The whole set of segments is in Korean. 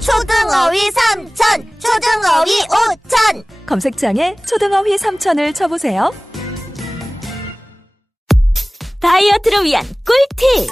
초등어휘 삼천, 초등어휘 오천. 검색창에 초등어휘 3천을 쳐보세요. 다이어트를 위한 꿀팁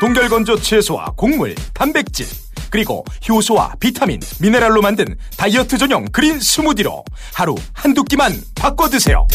동결건조 채소와 곡물, 단백질, 그리고 효소와 비타민, 미네랄로 만든 다이어트 전용 그린 스무디로 하루 한두 끼만 바꿔 드세요.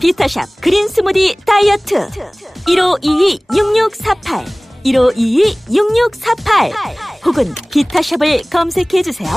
비타샵 그린 스무디 다이어트 1522-6648 1522-6648 혹은 비타샵을 검색해주세요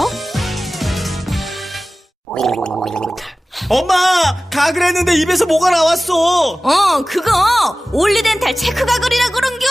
엄마 가글 했는데 입에서 뭐가 나왔어 어, 그거 올리덴탈 체크 가글이라 그런겨.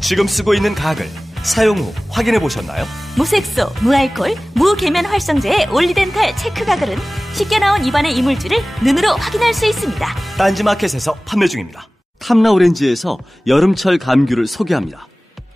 지금 쓰고 있는 가글 사용 후 확인해 보셨나요? 무색소, 무알콜, 무계면 활성제의 올리덴탈 체크 가글은 쉽게 나온 입안의 이물질을 눈으로 확인할 수 있습니다 딴지마켓에서 판매 중입니다 탐라 오렌지에서 여름철 감귤을 소개합니다.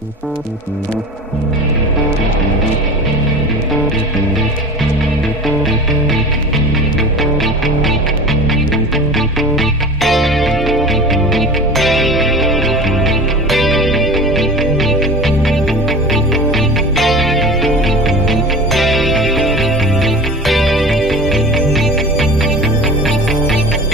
Thank you.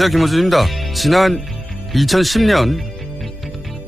안녕하세요. 김호준입니다. 지난 2010년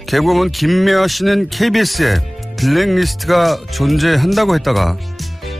개그우먼 김미아 씨는 KBS에 블랙리스트가 존재한다고 했다가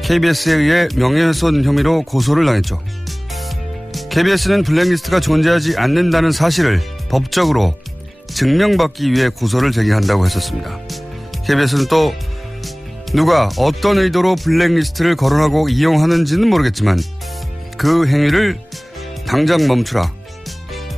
KBS에 의해 명예훼손 혐의로 고소를 당했죠. KBS는 블랙리스트가 존재하지 않는다는 사실을 법적으로 증명받기 위해 고소를 제기한다고 했었습니다. KBS는 또 누가 어떤 의도로 블랙리스트를 거론하고 이용하는지는 모르겠지만 그 행위를 당장 멈추라.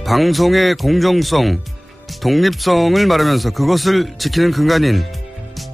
방송의 공정성, 독립성을 말하면서 그것을 지키는 근간인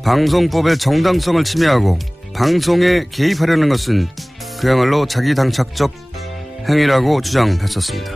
방송법의 정당성을 침해하고 방송에 개입하려는 것은 그야말로 자기 당착적 행위라고 주장했었습니다.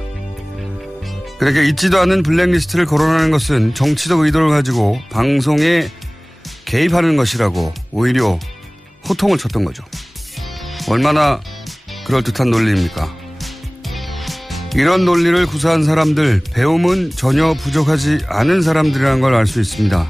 그렇게 있지도 않은 블랙리스트를 거론하는 것은 정치적 의도를 가지고 방송에 개입하는 것이라고 오히려 호통을 쳤던 거죠. 얼마나 그럴듯한 논리입니까? 이런 논리를 구사한 사람들, 배움은 전혀 부족하지 않은 사람들이라는 걸 알 수 있습니다.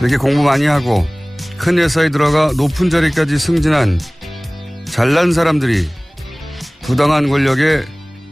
이렇게 공부 많이 하고 큰 회사에 들어가 높은 자리까지 승진한 잘난 사람들이 부당한 권력에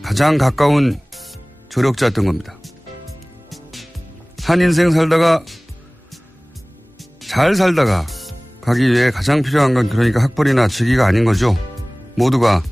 가장 가까운 조력자였던 겁니다. 한 인생 살다가 잘 살다가 가기 위해 가장 필요한 건 그러니까 학벌이나 직위가 아닌 거죠. 모두가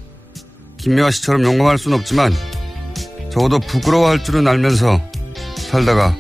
김미화 씨처럼 용감할 수는 없지만 적어도 부끄러워할 줄은 알면서 살다가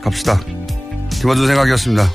갑시다. 김어준 생각이었습니다.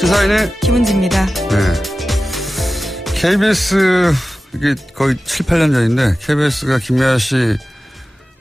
시사인의 김은지입니다. 네. KBS 이게 거의 7, 8년 전인데 KBS가 김미아 씨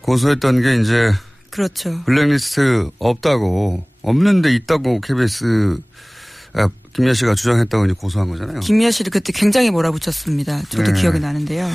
고소했던 게 이제 그렇죠. 블랙리스트 없다고 없는데 있다고 KBS 아, 김미아 씨가 주장했다고 이제 고소한 거잖아요. 김미아 씨를 그때 굉장히 몰아붙였습니다. 저도 네. 기억이 나는데요.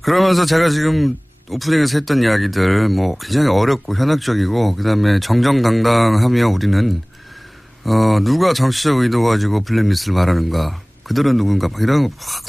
그러면서 제가 지금 오프닝에서 했던 이야기들 뭐 굉장히 어렵고 현학적이고 그다음에 정정당당하며 우리는 어 누가 정치적 의도 가지고 블랙리스트를 말하는가 그들은 누군가 막 이런 거확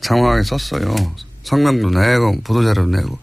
장황하게 썼어요. 성명도 내고 보도자료도 내고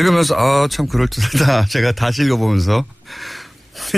읽으면서 아 참 그럴듯하다 제가 다시 읽어보면서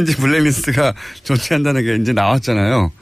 이제 블랙리스트가 존재한다는 게 이제 나왔잖아요.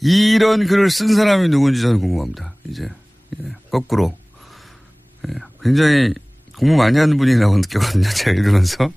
이런 글을 쓴 사람이 누군지 저는 궁금합니다. 이제 예, 거꾸로 예, 굉장히 공부 많이 하는 분이라고 느꼈거든요. 제가 읽으면서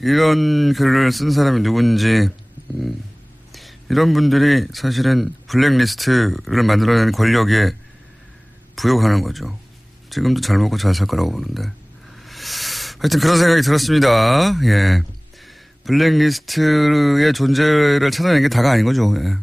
이런 글을 쓴 사람이 누군지 음, 이런 분들이 사실은 블랙리스트를 만들어내는 권력에 부욕하는 거죠. 지금도 잘 먹고 잘 살 거라고 보는데. 하여튼 그런 생각이 들었습니다. 예. 블랙리스트의 존재를 찾아낸 게 다가 아닌 거죠. 예.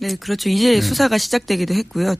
네, 그렇죠. 이제 네. 수사가 시작되기도 했고요.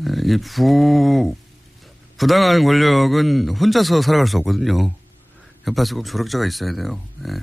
예, 이 부, 부당한 권력은 혼자서 살아갈 수 없거든요. 옆에서 꼭 조력자가 있어야 돼요. 예.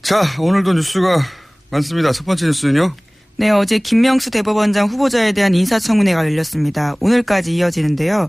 자, 오늘도 뉴스가 많습니다. 첫 번째 뉴스는요? 네, 어제 김명수 대법원장 후보자에 대한 인사청문회가 열렸습니다. 오늘까지 이어지는데요.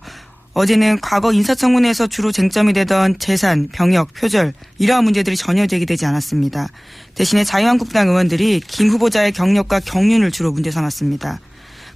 어제는 과거 인사청문회에서 주로 쟁점이 되던 재산, 병역, 표절 이러한 문제들이 전혀 제기되지 않았습니다. 대신에 자유한국당 의원들이 김 후보자의 경력과 경륜을 주로 문제 삼았습니다.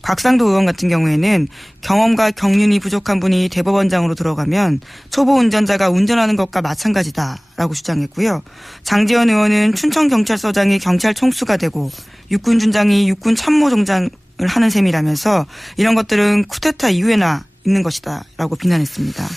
곽상도 의원 같은 경우에는 경험과 경륜이 부족한 분이 대법원장으로 들어가면 초보 운전자가 운전하는 것과 마찬가지다라고 주장했고요. 장지원 의원은 춘천경찰서장이 경찰 총수가 되고 육군 준장이 육군 참모총장을 하는 셈이라면서 이런 것들은 쿠데타 이후에나 있는 것이다라고 비난했습니다.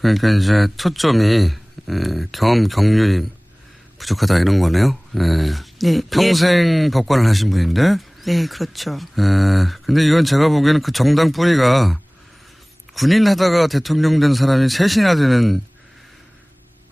그러니까 이제 초점이 예, 경험 경륜이 부족하다 이런 거네요. 예. 네. 평생 예. 법관을 하신 분인데. 네, 그렇죠. 예. 근데 이건 제가 보기에는 그 정당 뿌리가 군인 하다가 대통령 된 사람이 셋이나 되는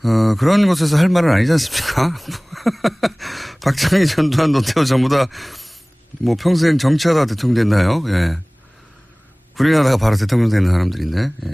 어, 그런 곳에서 할 말은 아니지 않습니까? 박정희, 전두환, 노태우 전부 다 뭐 평생 정치하다 대통령 됐나요? 예. 군인하다가 바로 대통령 되는 사람들인데. 예.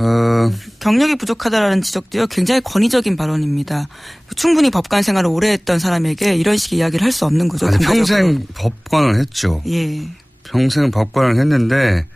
어. 경력이 부족하다라는 지적도요 굉장히 권위적인 발언입니다. 충분히 법관 생활을 오래 했던 사람에게 이런 식의 이야기를 할 수 없는 거죠. 아니, 평생 법관을 했죠. 예. 평생 법관을 했는데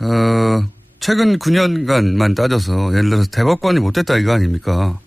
어, 최근 9년간만 따져서 예를 들어서 대법관이 못 됐다 이거 아닙니까?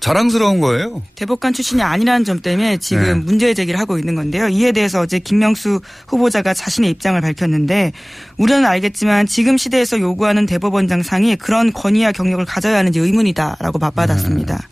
자랑스러운 거예요. 대법관 출신이 아니라는 점 때문에 지금 네. 문제 제기를 하고 있는 건데요. 이에 대해서 어제 김명수 후보자가 자신의 입장을 밝혔는데 우리는 알겠지만 지금 시대에서 요구하는 대법원장 상이 그런 권위와 경력을 가져야 하는지 의문이다라고 맞받았습니다. 네.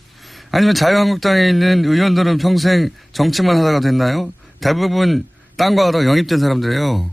아니면 자유한국당에 있는 의원들은 평생 정치만 하다가 됐나요? 대부분 딴 거 하다가 영입된 사람들이에요.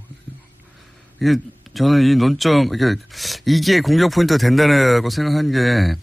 이게 저는 이 논점 이게 이게 공격 포인트가 된다고 생각한 게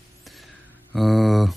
어.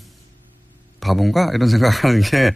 바본가? 이런 생각하는 게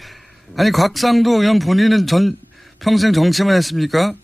아니 곽상도 의원 본인은 전 평생 정치만 했습니까?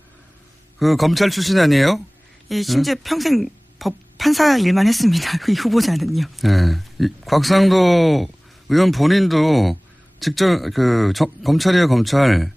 그 검찰 출신 아니에요? 예, 심지어 응? 평생 법 판사 일만 했습니다. 그 후보자는요. 네. 이, 곽상도 의원 본인도 직접 그 저, 검찰이에요 검찰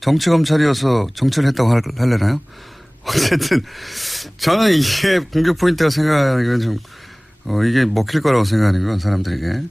정치 검찰이어서 정치를 했다고 할, 할래나요? 어쨌든 저는 이게 공격 포인트가 생각하는 건 좀 어, 이게 먹힐 거라고 생각하는 건 사람들에게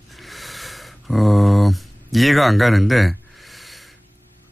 어, 이해가 안 가는데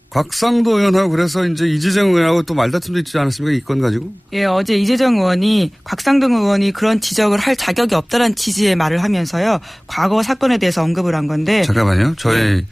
곽상도 의원하고 그래서 이제 이재정 의원하고 또 말다툼도 있지 않았습니까? 이 건 가지고? 예, 어제 이재정 의원이 곽상동 의원이 그런 지적을 할 자격이 없다는 취지의 말을 하면서요. 과거 사건에 대해서 언급을 한 건데. 잠깐만요. 저희, 네.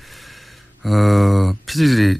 어, 피디들이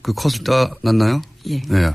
그 컷을 따놨나요? 예. 네.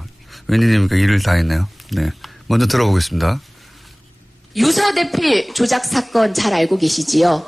웬일입니까? 일을 다 했네요. 네. 먼저 들어보겠습니다. 유서 대필 조작 사건 잘 알고 계시지요?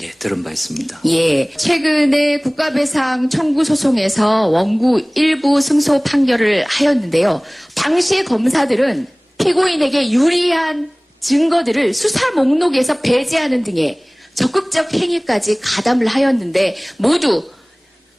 예, 들은 바 있습니다. 예. 최근에 국가배상 청구 소송에서 원구 일부 승소 판결을 하였는데요. 당시 검사들은 피고인에게 유리한 증거들을 수사 목록에서 배제하는 등의 적극적 행위까지 가담을 하였는데 모두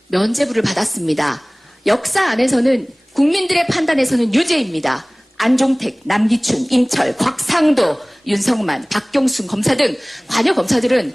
면죄부를 받았습니다. 역사 안에서는 국민들의 판단에서는 유죄입니다. 안종택, 남기춘, 임철, 곽상도, 윤성만, 박경순 검사 등 관여 검사들은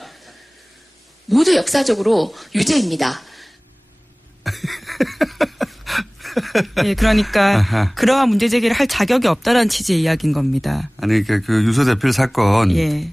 모두 역사적으로 유죄입니다. 예, 그러니까 아하. 그러한 문제 제기를 할 자격이 없다라는 취지의 이야기인 겁니다. 아니 그러니까 그 유서 대필 사건. 예.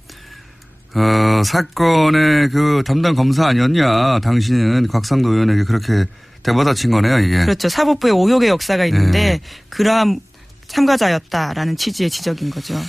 어, 사건의 그 담당 검사 아니었냐. 당신은 곽상도 의원에게 그렇게 대받아친 거네요, 이게. 그렇죠. 사법부의 오욕의 역사가 있는데 예. 그러한 참가자였다라는 취지의 지적인 거죠.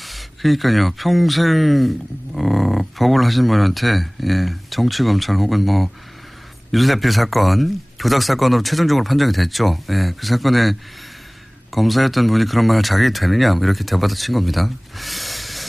그러니까요. 평생 어, 법을 하신 분한테 예, 정치 검찰 혹은 뭐 유수대필 사건 조작 사건으로 최종적으로 판정이 됐죠. 예, 그 사건에 검사였던 분이 그런 말을 자격이 되느냐 뭐 이렇게 대받아친 겁니다.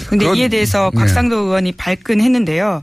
그런데 이에 대해서 네. 곽상도 네. 의원이 발끈했는데요.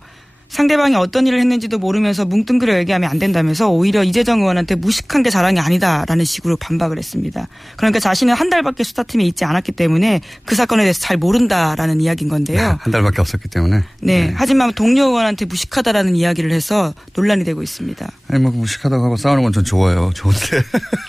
상대방이 어떤 일을 했는지도 모르면서 뭉뚱그려 얘기하면 안 된다면서 오히려 이재정 의원한테 무식한 게 자랑이 아니다라는 식으로 반박을 했습니다. 그러니까 자신은 한 달밖에 수사팀에 있지 않았기 때문에 그 사건에 대해서 잘 모른다라는 이야기인 건데요. 한 달밖에 없었기 때문에. 네. 하지만 동료 의원한테 무식하다라는 이야기를 해서 논란이 되고 있습니다. 아니 뭐 무식하다고 하고 싸우는 건 전 좋아요. 좋은데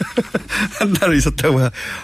한달 있었다고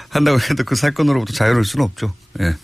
한다고 해도 그 사건으로부터 자유로울 수는 없죠. 예.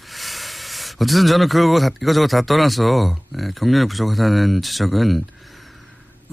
어쨌든 저는 그거 다, 이거저거 다 떠나서 예, 경륜이 부족하다는 지적은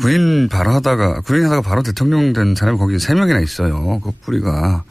군인 바로 하다가 군인 하다가 바로 대통령 된 사람이 거기 세 명이나 있어요. 그 뿌리가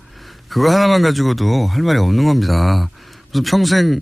그거 하나만 가지고도 할 말이 없는 겁니다. 무슨 평생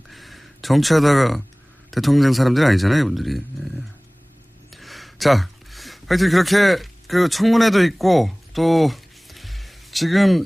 정치하다가 대통령 된 사람들이 아니잖아요, 이분들이. 예. 자, 하여튼 그렇게 그 청문회도 있고 또 지금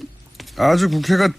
아주 국회가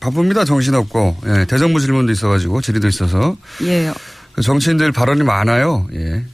바쁩니다. 정신없고. 예, 대정부 질문도 있어가지고 질의도 있어서. 예. 그 정치인들 발언이 많아요. 예.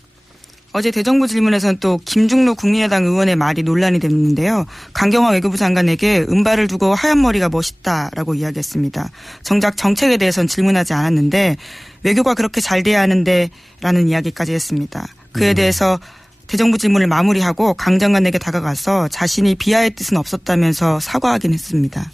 어제 대정부 질문에서는 또 김중로 국민의당 의원의 말이 논란이 됐는데요. 강경화 외교부 장관에게 은발을 두고 하얀 머리가 멋있다라고 이야기했습니다. 정작 정책에 대해서는 질문하지 않았는데 외교가 그렇게 잘 돼야 하는데 라는 이야기까지 했습니다. 그에 음. 대해서 대정부 질문을 마무리하고 강 장관에게 다가가서 자신이 비하의 뜻은 없었다면서 사과하긴 했습니다.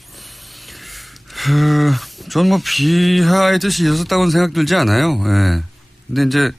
그, 전뭐 비하의 뜻이 있었다고는 생각 들지 않아요. 예. 근데 이제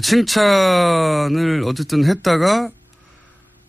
칭찬을 어쨌든 했다가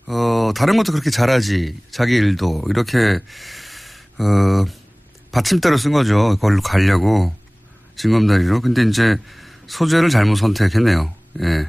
어 다른 것도 그렇게 잘하지 자기 일도 이렇게 어 받침대로 쓴 거죠. 그걸로 가려고 징검다리로. 근데 이제 소재를 잘못 선택했네요. 예.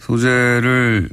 소재를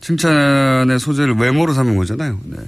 칭찬의 소재를 외모로 삼은 거잖아요. 네.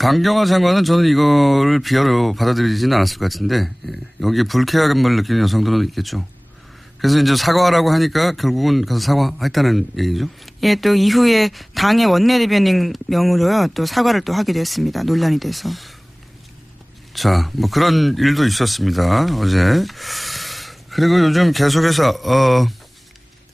강경화 장관은 저는 이거를 비하로 받아들이지는 않았을 것 같은데 예. 여기에 불쾌함을 느끼는 여성들은 있겠죠. 그래서 이제 사과하라고 하니까 결국은 가서 사과했다는 얘기죠. 예, 또 이후에 당의 원내대변인 명으로요 또 사과를 또 하기도 했습니다. 논란이 돼서. 자, 뭐 그런 일도 있었습니다. 어제. 그리고 요즘 계속해서 어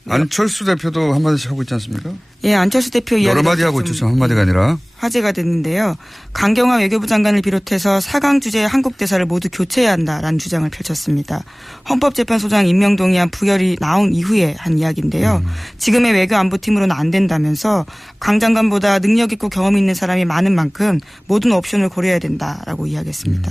안철수 대표도 한마디씩 하고 있지 않습니까? 예, 안철수 대표 여러 마디 하고 있죠. 참 한마디가 아니라. 화제가 됐는데요. 강경화 외교부 장관을 비롯해서 4강 주제 한국 대사를 모두 교체해야 한다라는 주장을 펼쳤습니다. 헌법재판소장 임명 동의안 부결이 나온 이후에 한 이야기인데요. 음. 지금의 외교 안보팀으로는 안 된다면서 강 장관보다 능력 있고 경험 있는 사람이 많은 만큼 모든 옵션을 고려해야 된다라고 이야기했습니다.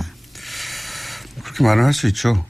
음. 그렇게 말을 할 수 있죠.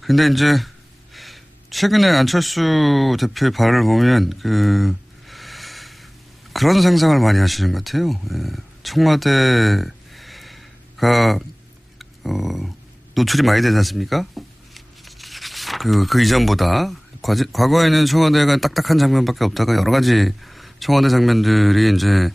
근데 이제 최근에 안철수 대표의 발언을 보면 그 그런 상상을 많이 하시는 것 같아요. 예. 청와대가 어, 노출이 많이 되지 않습니까? 그, 그 이전보다. 과거에는 청와대가 딱딱한 장면밖에 없다가 여러 가지 청와대 장면들이 이제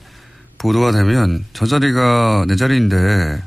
보도가 되면 저 자리가 내 자리인데,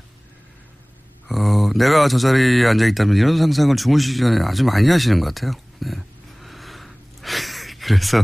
어, 내가 저 자리에 앉아 있다면 이런 상상을 주무시기 전에 아주 많이 하시는 것 같아요. 네. 그래서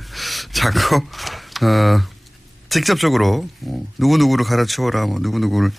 자꾸 어, 직접적으로 뭐 누구누구를 갈아치워라 뭐 누구누구를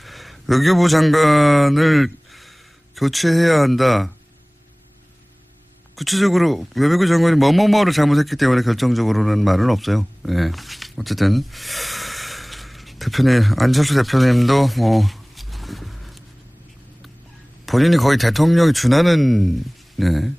외교부 장관을 교체해야 한다. 구체적으로 외교부 장관이 뭐뭐뭐를 잘못했기 때문에 결정적으로는 말은 없어요. 예. 네. 어쨌든 대표님 안철수 대표님도 뭐 본인이 거의 대통령이 준하는 네.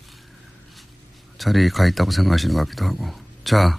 자리에 가 있다고 생각하시는 것 같기도 하고. 자,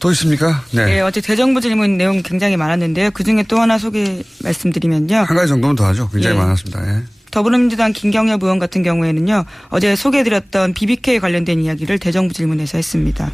또 있습니까? 네. 네. 어제 대정부 질문 내용 굉장히 많았는데요. 그 중에 또 하나 소개 말씀드리면요. 한 가지 정도는 더 하죠. 굉장히 예. 많았습니다. 예. 더불어민주당 김경엽 의원 같은 경우에는요. 어제 소개해드렸던 BBK 관련된 이야기를 대정부 질문에서 했습니다.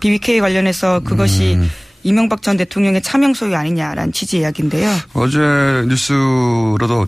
BBK 관련해서 그것이 음. 이명박 전 대통령의 차명 소유 아니냐라는 취지 이야기인데요. 어제 뉴스로도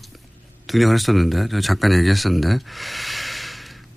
등장을 했었는데 잠깐 얘기했었는데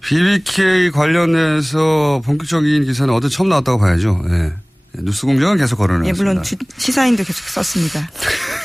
BBK 관련해서 본격적인 기사는 어제 처음 나왔다고 봐야죠. 예. 뉴스공장은 계속 걸어놨습니다. 예, 물론 주, 시사인도 계속 썼습니다.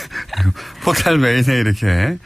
포탈 메인에 이렇게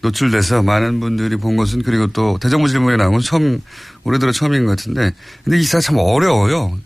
노출돼서 많은 분들이 본 것은 그리고 또 대정부 질문에 나온 건 처음 올해 들어 처음인 것 같은데 근데 이 기사가 참 어려워요.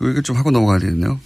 이거 좀 하고 넘어가야 되겠네요.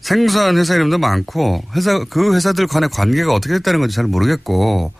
생소한 회사 이름도 많고 회사 그 회사들 간의 관계가 어떻게 됐다는 건지 잘 모르겠고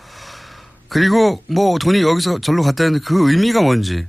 그리고 뭐 돈이 여기서 절로 갔다는 그 의미가 뭔지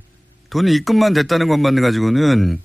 돈이 입금만 됐다는 것만 가지고는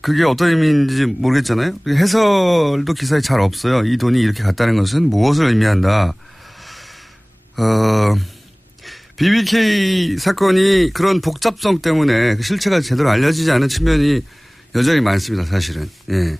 그게 어떤 의미인지 모르겠잖아요. 해설도 기사에 잘 없어요. 이 돈이 이렇게 갔다는 것은 무엇을 의미한다. 어, BBK 사건이 그런 복잡성 때문에 그 실체가 제대로 알려지지 않은 측면이 여전히 많습니다, 사실은. 예.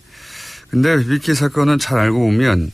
근데 BBK 사건은 잘 알고 보면,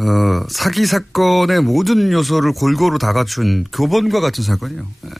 어, 사기 사건의 모든 요소를 골고루 다 갖춘 교본과 같은 사건이에요. 예.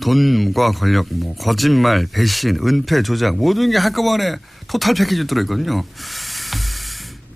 돈과 권력, 뭐, 거짓말, 배신, 은폐, 조작, 모든 게 한꺼번에 토탈 패키지 들어있거든요.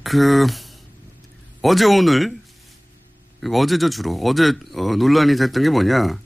그, 어제 오늘, 어제죠 주로, 어제 어, 논란이 됐던 게 뭐냐,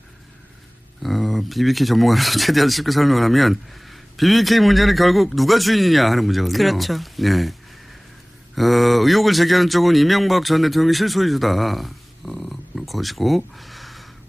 어, BBK 전문가로서 최대한 쉽게 설명을 하면, BBK 문제는 결국 누가 주인이냐 하는 문제거든요. 그렇죠. 네. 어, 의혹을 제기하는 쪽은 이명박 전 대통령이 실소유주다. 어, 것이고,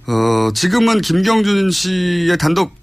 어, 지금은 김경준 씨의 단독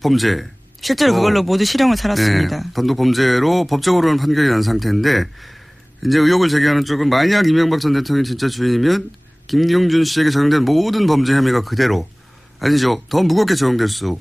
범죄. 실제로 어, 그걸로 모두 실형을 살았습니다. 네, 단독 범죄로 법적으로는 판결이 난 상태인데, 이제 의혹을 제기하는 쪽은 만약 이명박 전 대통령이 진짜 주인이면 김경준 씨에게 적용된 모든 범죄 혐의가 그대로, 아니죠. 더 무겁게 적용될 수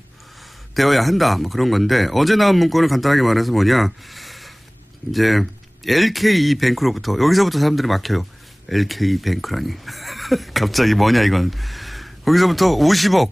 되어야 한다. 뭐 그런 건데, 어제 나온 문건을 간단하게 말해서 뭐냐, 이제 LKE 뱅크로부터, 여기서부터 사람들이 막혀요. LKE 뱅크라니. 갑자기 뭐냐, 이건. 거기서부터 50억,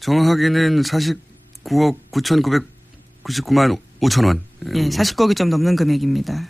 정확하게는 49억 9,999만 5천 원. 예, 40억이 좀 넘는 금액입니다.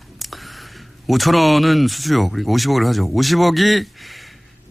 5천 원은 수수료, 그러니까 50억을 하죠. 50억이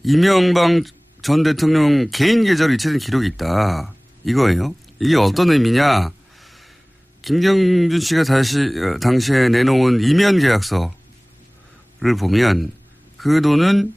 이명박 전 대통령 개인 계좌로 이체된 기록이 있다. 이거예요. 이게 그렇죠. 어떤 의미냐. 김경준 씨가 다시, 어, 당시에 내놓은 이면 계약서를 보면 그 돈은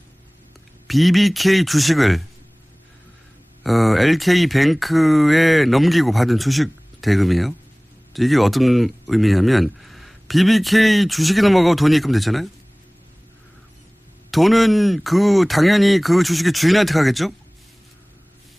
BBK 주식을 어, LK 뱅크에 넘기고 받은 주식 대금이에요. 이게 어떤 의미냐면 BBK 주식이 넘어가고 돈이 입금됐잖아요. 돈은 그 당연히 그 주식의 주인한테 가겠죠.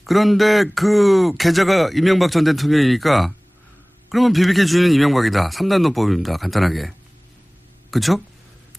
그런데 그 계좌가 이명박 전 대통령이니까 그러면 BBK 주인은 이명박이다. 3단 논법입니다. 간단하게. 그렇죠?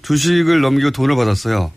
주식을 넘기고 돈을 받았어요.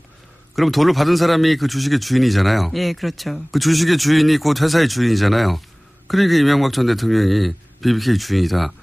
그럼 돈을 받은 사람이 그 주식의 주인이잖아요. 예, 그렇죠. 그 주식의 주인이 곧 회사의 주인이잖아요. 그러니까 이명박 전 대통령이 BBK 주인이다.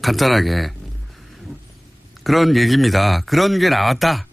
간단하게. 그런 얘기입니다. 그런 게 나왔다.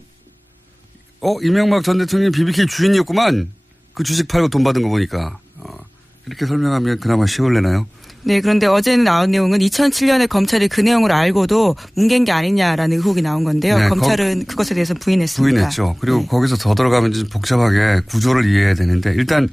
어, 이명박 전 대통령이 BBK 주인이었구만. 그 주식 팔고 돈 받은 거 보니까. 어, 이렇게 설명하면 그나마 쉬울래나요? 네, 그런데 어제는 나온 내용은 2007년에 검찰이 그 내용을 알고도 뭉갠 게 아니냐라는 의혹이 나온 건데요. 네, 검찰은 그것에 대해서 부인했습니다. 부인했죠. 그리고 거기서 더 들어가면 좀 복잡하게 구조를 이해해야 되는데 일단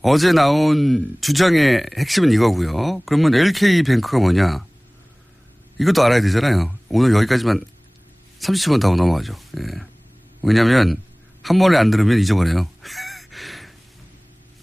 어제 나온 주장의 핵심은 이거고요. 그러면 LK 뱅크가 뭐냐? 이것도 알아야 되잖아요. 오늘 여기까지만 30분 더 넘어가죠. 예. 왜냐하면 한 번에 안 들으면 잊어버려요.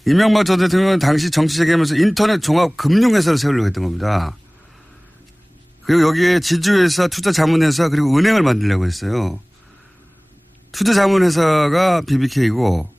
이명박 전 대통령은 당시 정치 재개하면서 인터넷 종합 금융회사를 세우려고 했던 겁니다. 그리고 여기에 지주회사, 투자자문회사, 그리고 은행을 만들려고 했어요. 투자자문회사가 BBK고,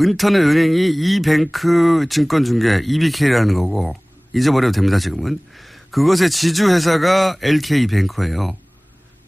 인터넷 은행이 이뱅크 증권중개, EBK라는 거고, 잊어버려도 됩니다, 지금은. 그것의 지주회사가 LK뱅크예요.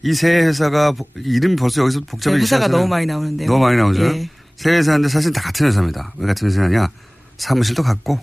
이 세 회사가, 이름 벌써 여기서 복잡하게 네, 회사가. 너무 많이 나오는데요. 너무 많이 나오죠. 예. 세 회사인데 사실 다 같은 회사입니다. 왜 같은 회사냐? 사무실도 같고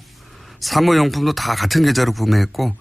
사무용품도 다 같은 계좌로 구매했고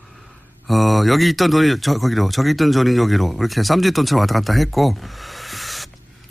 어, 여기 있던 돈이 저, 거기로 저기 있던 돈이 여기로 이렇게 쌈짓돈처럼 왔다 갔다 했고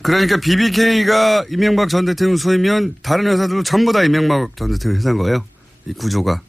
그러니까 BBK가 이명박 전 대통령 소이면 다른 회사들도 전부 다 이명박 전 대통령 회사인 거예요. 이 구조가.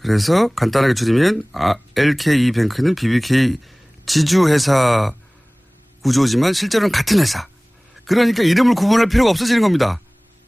그래서 간단하게 줄이면 아, LKE 뱅크는 BBK 지주회사 구조지만 실제로는 같은 회사. 그러니까 이름을 구분할 필요가 없어지는 겁니다.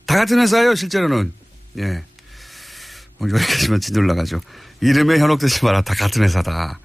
다 같은 회사예요, 실제로는. 예. 오늘 여기까지만 진돌 나가죠. 이름에 현혹되지 마라. 다 같은 회사다.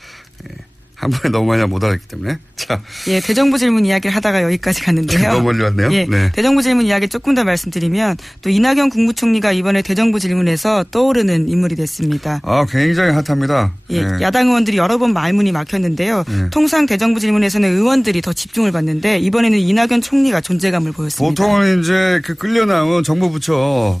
예. 한 번에 너무 많이 못 알았기 때문에. 자. 예, 대정부 질문 이야기를 하다가 여기까지 갔는데요. 너무 멀리 왔네요. 예, 네. 대정부 질문 이야기 조금 더 말씀드리면 또 이낙연 국무총리가 이번에 대정부 질문에서 떠오르는 인물이 됐습니다. 아, 굉장히 핫합니다. 예, 예. 야당 의원들이 여러 번 말문이 막혔는데요. 예. 통상 대정부 질문에서는 의원들이 더 집중을 받는데 이번에는 이낙연 총리가 존재감을 보였습니다. 보통은 이제 그 끌려 나온 정부 부처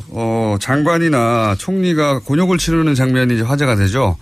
어, 장관이나 총리가 곤욕을 치르는 장면이 이제 화제가 되죠.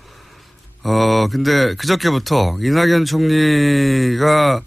어 근데 그저께부터 이낙연 총리가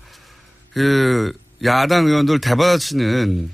그 야당 의원들 대받아치는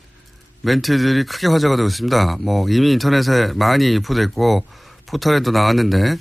멘트들이 크게 화제가 되고 있습니다. 뭐 이미 인터넷에 많이 유포됐고 포털에도 나왔는데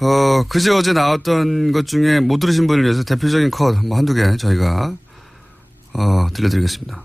어 그제 어제 나왔던 것 중에 못 들으신 분을 위해서 대표적인 컷 한두 개 저희가 어 들려드리겠습니다.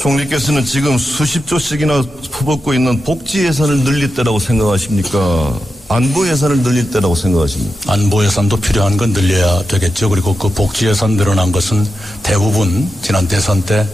총리께서는 지금 수십 조씩이나 퍼붓고 있는 복지 예산을 늘릴 때라고 생각하십니까? 안보 예산을 늘릴 때라고 생각하십니까? 안보 예산도 필요한 건 늘려야 되겠죠. 그리고 그 복지 예산 늘어난 것은 대부분 지난 대선 때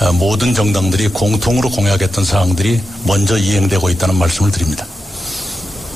어, 모든 정당들이 공통으로 공약했던 사항들이 먼저 이행되고 있다는 말씀을 드립니다.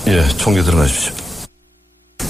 예, 총리 들어가십시오.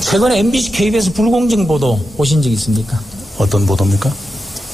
최근에 MBC, KBS 불공정 보도 보신 적 있습니까? 어떤 보도입니까?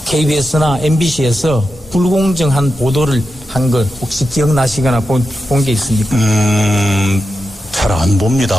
KBS나 MBC에서 불공정한 보도를 한 걸 혹시 기억나시거나 본 게 있습니까? 음, 잘 안 봅니다.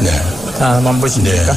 네. 아, 안 보십니까?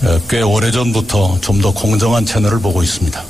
네. 어, 꽤 오래전부터 좀 더 공정한 채널을 보고 있습니다.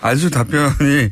아주 답변이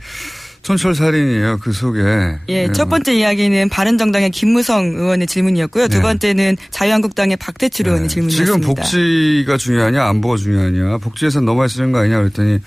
촌철 살인이에요. 그 속에. 예, 네, 첫 번째 이야기는 바른정당의 김무성 의원의 질문이었고요. 두 네. 번째는 자유한국당의 박대출 의원의 질문이었습니다. 지금 복지가 중요하냐 안보가 중요하냐 복지에서 너무 많이 쓰는 거 아니냐 그랬더니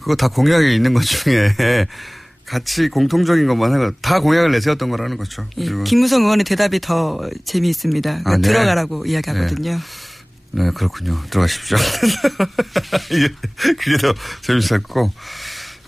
그거 다 공약에 있는 것 중에 같이 공통적인 것만 해가 다 공약을 내세웠던 거라는 거죠. 예, 김무성 의원의 대답이 더 재미있습니다. 아, 네. 들어가라고 이야기하거든요. 네 그렇군요. 들어가십시오. 그게 더 재밌었고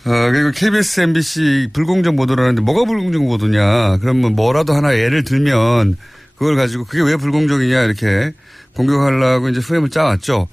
어, 그리고 KBS, MBC 불공정 보도를 하는데 뭐가 불공정 보도냐 그러면 뭐라도 하나 예를 들면 그걸 가지고 그게 왜 불공정이냐 이렇게 공격하려고 이제 프레임을 짜왔죠.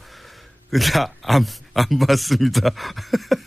근데 안, 안 봤습니다.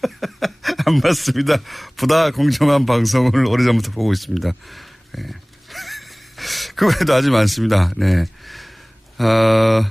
안 봤습니다. 보다 공정한 방송을 오래전부터 보고 있습니다. 네. 그 외에도 아주 많습니다. 네. 어,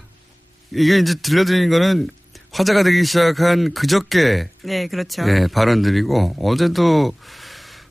이게 이제 들려드리는 거는 화제가 되기 시작한 그저께 네, 그렇죠. 예, 발언들이고 어제도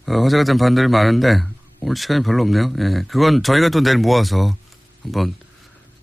어, 화제가 된 발언들이 많은데 오늘 시간이 별로 없네요. 예, 그건 저희가 또 내일 모아서 한번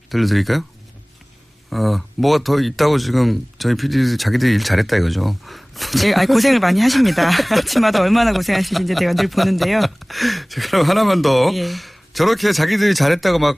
들려드릴까요? 어, 뭐가 더 있다고 지금 저희 PD 자기들이 일 잘했다 이거죠. 예, 아니, 고생을 많이 하십니다. 아침마다 얼마나 고생하시는지 제가 늘 보는데요. 자, 그럼 하나만 더. 예. 저렇게 자기들이 잘했다고 막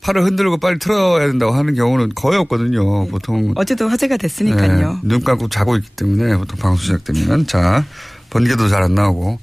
팔을 흔들고 빨리 틀어야 된다고 하는 경우는 거의 없거든요. 보통. 어제도 화제가 됐으니까요. 네, 눈 감고 자고 있기 때문에 보통 방송 시작되면. 자, 번개도 잘 안 나오고.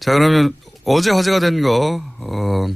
자, 그러면 어제 화제가 된 거, 어,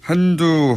한두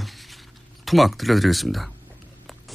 토막 들려드리겠습니다.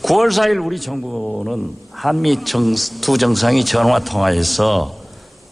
9월 4일 우리 정부는 한미 정, 두 정상이 전화 통화해서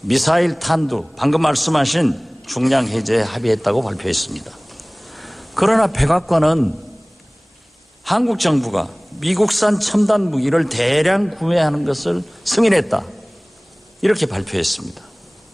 미사일 탄두, 방금 말씀하신 중량 해제에 합의했다고 발표했습니다. 그러나 백악관은 한국 정부가 미국산 첨단 무기를 대량 구매하는 것을 승인했다. 이렇게 발표했습니다.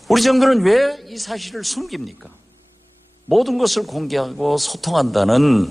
우리 정부는 왜 이 사실을 숨깁니까? 모든 것을 공개하고 소통한다는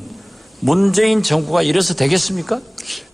문재인 정부가 이래서 되겠습니까?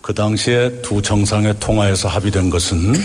그 당시에 두 정상의 통화에서 합의된 것은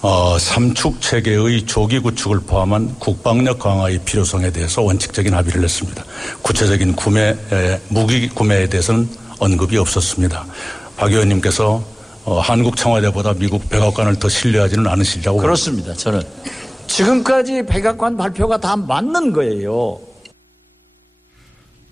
어, 삼축 체계의 조기 구축을 포함한 국방력 강화의 필요성에 대해서 원칙적인 합의를 했습니다. 구체적인 구매, 에, 무기 구매에 대해서는 언급이 없었습니다. 박 의원님께서 어, 한국 청와대보다 미국 백악관을 더 신뢰하지는 않으시리라고 그렇습니다. 저는 지금까지 백악관 발표가 다 맞는 거예요.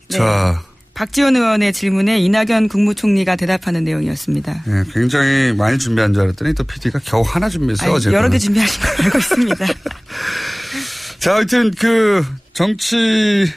자, 박지원 의원의 질문에 이낙연 국무총리가 대답하는 내용이었습니다. 예, 굉장히 많이 준비한 줄 알았더니 또 PD가 겨우 하나 준비했어요. 아니, 어제 여러 개. 준비하신 걸 알고 있습니다. 자, 하여튼 그 정치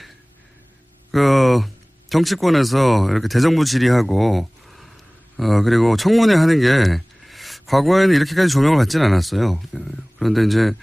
그 정치권에서 이렇게 대정부 질의하고 어 그리고 청문회 하는 게 과거에는 이렇게까지 조명을 받지는 않았어요. 예, 그런데 이제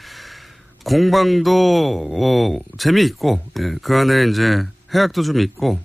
공방도 어 재미있고 예, 그 안에 이제 해악도 좀 있고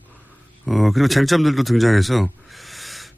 어 그리고 쟁점들도 등장해서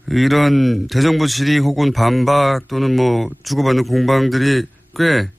이런 대정부 질의 혹은 반박 또는 뭐 주고받는 공방들이 꽤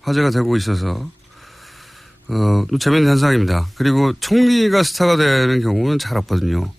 화제가 되고 있어서 어, 또 재밌는 현상입니다. 그리고 총리가 스타가 되는 경우는 잘 없거든요.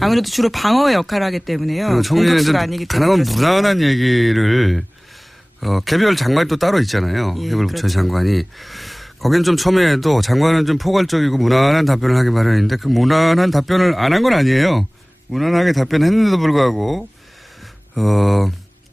아무래도 주로 방어의 역할을 하기 때문에요. 그 총리는 아니기 때문에. 가능한. 무난한 얘기를 어, 개별 장관이 또 따로 있잖아요. 예, 개별 부처 그렇죠. 장관이. 거긴 좀 첨예해도 장관은 좀 포괄적이고 무난한 답변을 하기 마련인데 그 무난한 답변을 안 한 건 아니에요. 무난하게 답변했는데도 불구하고 어,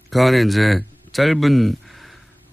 그 안에 이제 짧은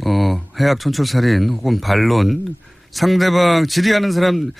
어, 해악 촌철살인 혹은 반론 상대방 질의하는 사람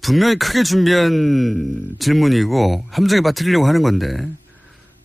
분명히 크게 준비한 질문이고 함정에 빠뜨리려고 하는 건데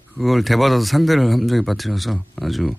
그걸 대받아서 상대를 함정에 빠뜨려서 아주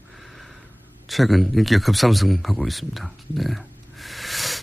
최근 인기가 급상승하고 있습니다. 네.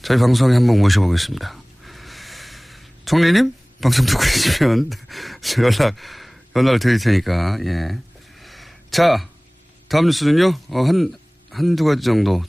저희 방송에 한번 모셔보겠습니다. 총리님 방송 듣고 계시면 연락 연락을 드릴 테니까 예. 자 다음 뉴스는요 어, 한 한두 가지 정도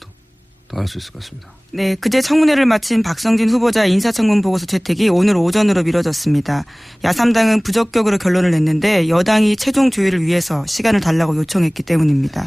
더 할 수 있을 것 같습니다. 네, 그제 청문회를 마친 박성진 후보자 인사청문 보고서 채택이 오늘 오전으로 미뤄졌습니다. 야3당은 부적격으로 결론을 냈는데 여당이 최종 조율을 위해서 시간을 달라고 요청했기 때문입니다.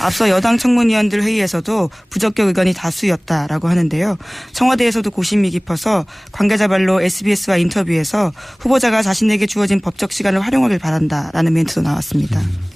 앞서 여당 청문위원들 회의에서도 부적격 의견이 다수였다라고 하는데요. 청와대에서도 고심이 깊어서 관계자 발로 SBS와 인터뷰에서 후보자가 자신에게 주어진 법적 시간을 활용하길 바란다라는 멘트도 나왔습니다. 음.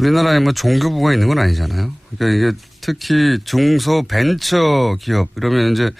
우리나라에 뭐 종교부가 있는 건 아니잖아요. 그러니까 이게 특히 중소 벤처 기업 이러면 이제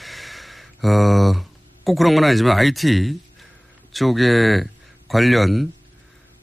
어 꼭 그런 건 아니지만 IT 쪽에 관련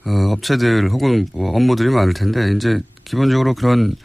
어 업체들 혹은 뭐 업무들이 많을 텐데 이제 기본적으로 그런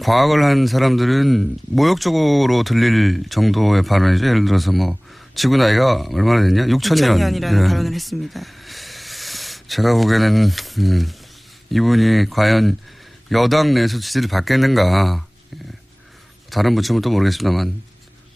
과학을 한 사람들은 모욕적으로 들릴 정도의 발언이죠. 예를 들어서 뭐 지구 나이가 얼마나 됐냐? 6천 년. 6천 년이라는 네. 발언을 했습니다. 제가 보기에는 음, 이분이 과연 여당 내에서 지지를 받겠는가. 예. 다른 부처는 또 모르겠습니다만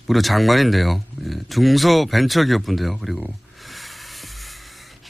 무려 장관인데요. 예. 중소 벤처기업분인데요. 그리고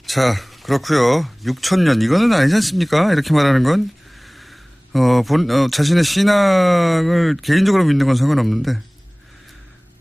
자 그렇고요. 6천 년 이거는 아니지 않습니까? 이렇게 말하는 건 어, 본, 어, 자신의 신앙을 개인적으로 믿는 건 상관없는데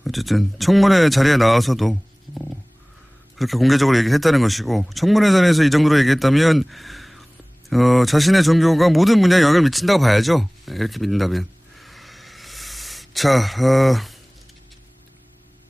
어쨌든 청문회 자리에 나와서도 어, 그렇게 공개적으로 얘기했다는 것이고 청문회 자리에서 이 정도로 얘기했다면 어, 자신의 종교가 모든 분야에 영향을 미친다고 봐야죠. 네, 이렇게 믿는다면. 자, 어,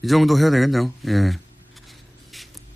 이 정도 해야 되겠네요. 예.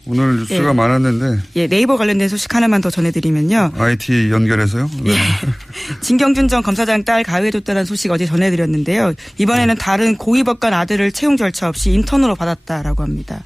오늘 뉴스가 예. 많았는데. 예, 네이버 관련된 소식 하나만 더 전해드리면요. IT 연결해서요? 네. 예. 진경준 전 검사장 딸 가해줬다는 소식 어제 전해드렸는데요. 이번에는 다른 고위법관 아들을 채용 절차 없이 인턴으로 받았다라고 합니다.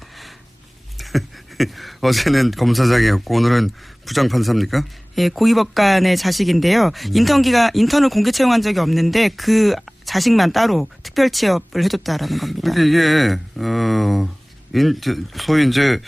어제는 검사장이었고 오늘은 부장판사입니까? 예, 고위법관의 자식인데요. 음. 인턴기가 인턴을 공개 채용한 적이 없는데 그 자식만 따로 특별 취업을 해줬다라는 겁니다. 그러니까 이게 어 인, 소위 이제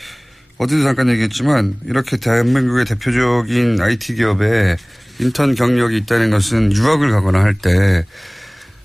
어제도 잠깐 얘기했지만 이렇게 대한민국의 대표적인 IT 기업에 인턴 경력이 있다는 것은 유학을 가거나 할 때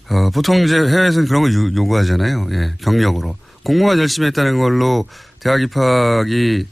어, 보통 이제 해외에서는 그런 걸 요, 요구하잖아요. 예, 경력으로 공부만 열심히 했다는 걸로 대학 입학이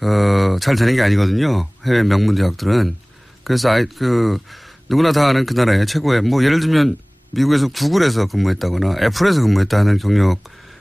어, 잘 되는 게 아니거든요. 해외 명문 대학들은. 그래서 아이, 그, 누구나 다 아는 그 나라의 최고의, 뭐 예를 들면 미국에서 구글에서 근무했다거나 애플에서 근무했다는 경력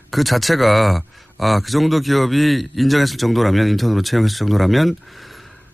그 자체가 아, 그 정도 기업이 인정했을 정도라면, 인턴으로 채용했을 정도라면,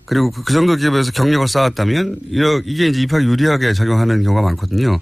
그리고 그, 그 정도 기업에서 경력을 쌓았다면, 이게 이제 입학 유리하게 작용하는 경우가 많거든요.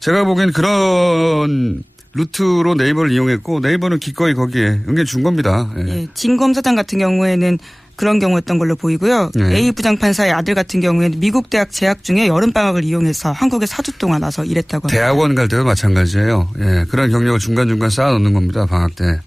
제가 보기엔 그런 루트로 네이버를 이용했고 네이버는 기꺼이 거기에 응해 준 겁니다. 예. 예, 진 검사장 같은 경우에는 그런 경우였던 걸로 보이고요. 네. A 부장판사의 아들 같은 경우에는 미국 대학 재학 중에 여름방학을 이용해서 한국에 4주 동안 와서 일했다고 합니다. 대학원 갈 때도 마찬가지예요. 예, 그런 경력을 중간중간 쌓아놓는 겁니다. 방학 때.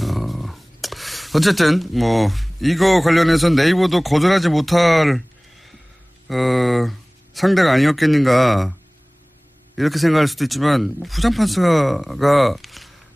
어, 어쨌든 뭐 이거 관련해서 네이버도 거절하지 못할 어, 상대가 아니었겠는가 이렇게 생각할 수도 있지만 뭐 부장판사가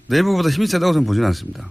내부보다 힘이 세다고 저는 보지는 않습니다.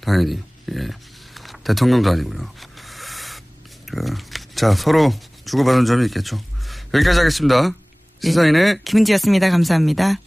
당연히 예. 대통령도 아니고요. 그, 자 서로 주고받는 점이 있겠죠. 여기까지 하겠습니다. 시사인의 네. 김은지였습니다. 감사합니다.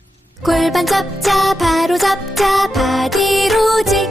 골반 잡자 바로 잡자 바디로직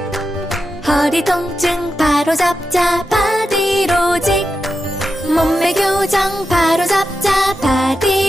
허리 통증 바로 잡자 바디로직 몸매 교정 바로 잡자 바디로직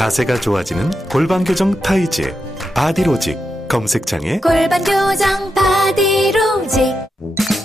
자세가 좋아지는 골반 교정 타이즈 바디로직 검색창에 골반 교정 바디로직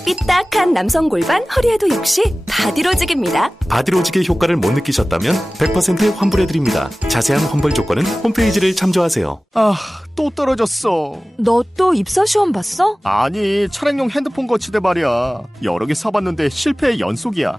삐딱한 남성 골반 허리에도 역시 바디로직입니다. 바디로직의 효과를 못 느끼셨다면 100% 환불해드립니다. 자세한 환불 조건은 홈페이지를 참조하세요. 아, 또 떨어졌어. 너 또 입사 시험 봤어? 아니, 차량용 핸드폰 거치대 말이야. 여러 개 사봤는데 실패의 연속이야.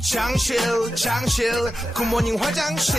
실 장실 good morning 화장실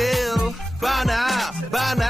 바나 바나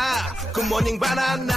good morning 바나나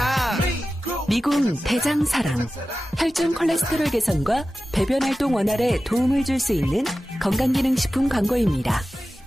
미궁 대장사랑 혈중 콜레스테롤 개선과 배변 활동 원활에 도움을 줄 수 있는 건강기능식품 광고입니다.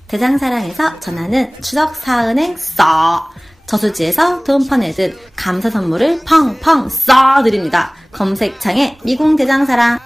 대장사랑에서 전하는 추석 사은행 써 저수지에서 돈 퍼내듯 감사 선물을 펑펑 쏴드립니다. 검색창에 미궁 대장사랑.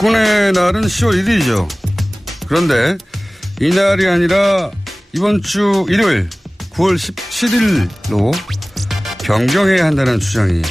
국군의 날은 10월 1일이죠. 그런데 이날이 아니라 이번 주 일요일 9월 17일로 변경해야 한다는 주장이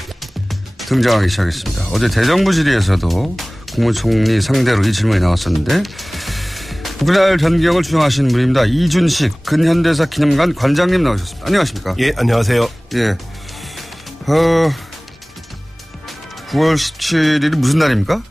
등장하기 시작했습니다. 어제 대정부 질의에서도 국무총리 상대로 이 질문이 나왔었는데 국날 변경을 주장하시는 분입니다. 이준식 근현대사 기념관 관장님 나오셨습니다. 안녕하십니까? 예, 안녕하세요. 예. 어, 9월 17일이 무슨 날입니까?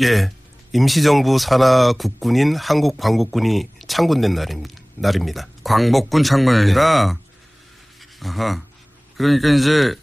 예. 임시정부 산하 국군인 한국 광복군이 창군된 날입니다. 날입니다. 광복군 창군이다. 네. 아하. 그러니까 이제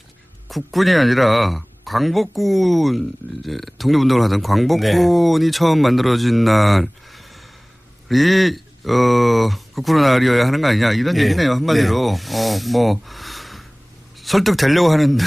국군이 아니라 광복군 이제 독립운동을 하던 광복군이 네. 처음 만들어진 날이 어 국군의 날이어야 하는 거 아니냐 이런 네. 얘기네요 한마디로 네. 어뭐 설득되려고 하는데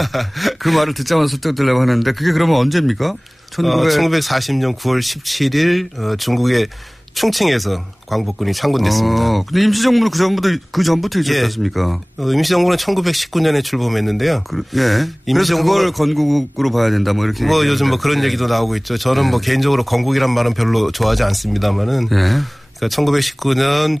그 말을 듣자마자 설득되려고 하는데 그게 그러면 언제입니까? 1900... 어, 1940년 9월 17일 어, 중국의 충칭에서 광복군이 창군됐습니다. 어, 근데 임시정부는 그 전부터 그 전부터 있었지 예. 어, 임시정부는 1919년에 출범했는데요. 그, 예. 임시정부 그걸 건국으로 봐야 된다 뭐 이렇게. 뭐 요즘 뭐 그런 예. 얘기도 나오고 있죠. 저는 예. 뭐 개인적으로 건국이란 말은 별로 좋아하지 않습니다만은. 예. 그러니까 1919년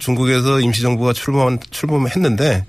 중국에서 임시정부가 출범 출범했는데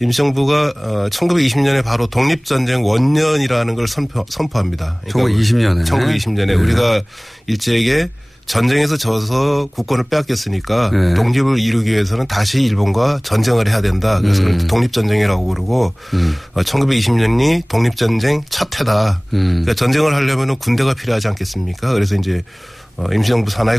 임시정부가 어, 1920년에 바로 독립전쟁 원년이라는 걸 선포, 선포 합니다. 그러니까 1920년에. 1920년에 네. 우리가 일제에게 전쟁에서 져서 국권을 빼앗겼으니까 네. 독립을 이루기 위해서는 다시 일본과 전쟁을 해야 된다. 그래서 음. 독립전쟁이라고 그러고 음. 어, 1920년이 독립전쟁 첫 해다. 음. 그러니까 전쟁을 하려면 군대가 필요하지 않겠습니까? 그래서 이제 어, 임시정부 산하의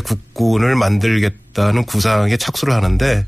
국군을 만들겠다는 구상에 착수를 하는데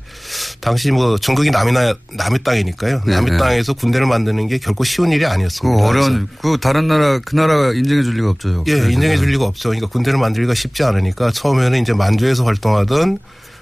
당시 뭐 중국이 남이 나, 남의 땅이니까요. 네 남의 땅에서 군대를 만드는 게 결코 쉬운 일이 아니었습니다. 그 어려운 그 다른 나라 그 나라가 인정해 줄 리가 없죠. 예, 인정해 줄 리가 없죠. 그러니까 군대를 만들기가 쉽지 않으니까 처음에는 이제 만주에서 활동하던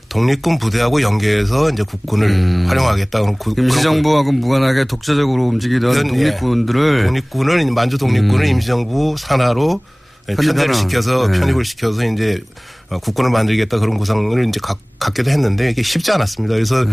독립군 부대하고 연계해서 이제 국군을 음. 활용하겠다. 그, 임시정부하고 무관하게 독자적으로 움직이던 예, 독립군들을 예, 독립군을 만주 독립군을 음. 임시정부 산하로 편대를 시켜서 네. 편입을 시켜서 이제 어, 국군을 만들겠다 그런 구상을 이제 갖, 갖기도 했는데 이게 쉽지 않았습니다. 그래서 네.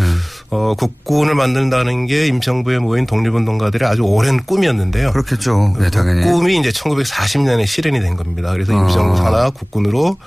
어, 국군을 만든다는 게 임정부에 모인 독립운동가들의 아주 오랜 꿈이었는데요. 그렇겠죠. 네, 당연히. 그 꿈이 이제 1940년에 실현이 된 겁니다. 그래서 아. 임정부 산하 국군으로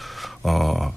어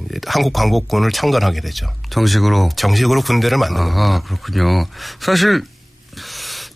이제 한국 광복군을 창건하게 되죠. 정식으로 정식으로 군대를 만든 아, 그렇군요. 사실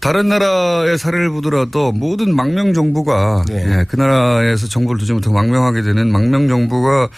다른 나라의 사례를 보더라도 모든 망명 정부가 네. 예, 그 나라에서 정보를 두지 못하고 망명하게 되는 망명 정부가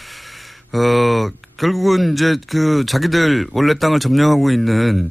어 결국은 이제 그 자기들 원래 땅을 점령하고 있는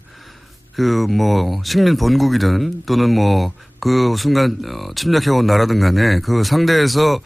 그 뭐 식민 본국이든 또는 뭐 그 순간 어, 침략해온 나라든 간에 그 상대에서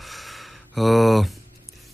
어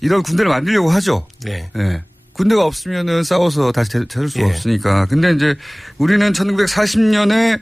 이런 군대를 만들려고 하죠. 네. 예. 군대가 없으면은 싸워서 다시 찾을 수가 예. 없으니까. 근데 이제 우리는 1940년에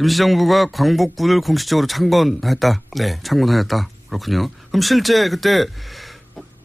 임시정부가 광복군을 공식적으로 창건했다. 네. 창건하였다. 그렇군요. 그럼 실제 그때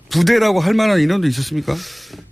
부대라고 할 만한 인원도 있었습니까?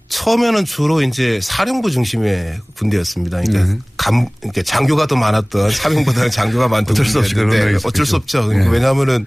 처음에는 주로 이제 사령부 중심의 군대였습니다. 그러니까 네. 감, 이렇게 장교가 더 많았던 사병보다는 장교가 많던 어쩔 수 없죠. 어쩔 수 없죠. 그러니까 네. 왜냐하면은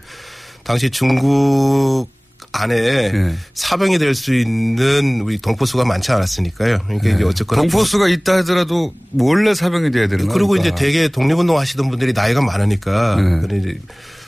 당시 중국 안에 네. 사병이 될 수 있는 우리 동포수가 많지 않았으니까요. 그러니까 네. 이제 어쨌거나 동포수가 있다 하더라도 몰래 사병이 돼야 되는 거예요. 그리고 이제 대개 독립운동 하시던 분들이 나이가 많으니까 네. 이제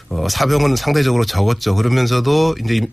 어, 사병은 상대적으로 적었죠. 그러면서도 이제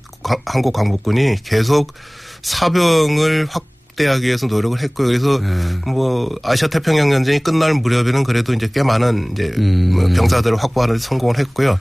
한국 광복군이 계속 사병을 확 확대하기 위해서 노력을 했고요. 그래서 네. 뭐 아시아 태평양 전쟁이 끝날 무렵에는 그래도 이제 꽤 많은 이제 음. 뭐 병사들을 확보하는 데 성공을 했고요.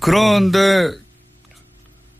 그런데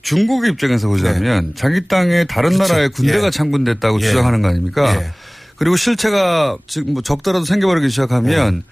중국 입장에서 보자면 네. 자기 땅에 다른 그렇죠. 나라의 군대가 예. 창군됐다고 예. 주장하는 거 아닙니까? 예. 그리고 실체가 지금 뭐 적더라도 생겨버리기 시작하면 네.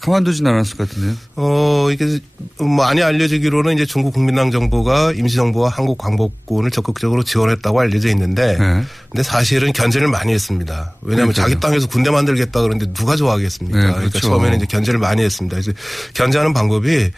가만두진 않았을 것 같은데요. 어, 이게 많이 알려지기로는 이제 중국 국민당 정부가 임시정부와 한국 광복군을 적극적으로 지원했다고 알려져 있는데 네. 근데 사실은 견제를 많이 했습니다. 왜냐하면 그러니까요. 자기 땅에서 군대 만들겠다 그러는데 누가 좋아하겠습니까? 네, 그러니까 그렇죠. 그러니까 처음에는 이제 견제를 많이 했습니다. 그래서 견제하는 방법이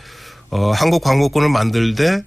어, 한국 광복군을 만들 때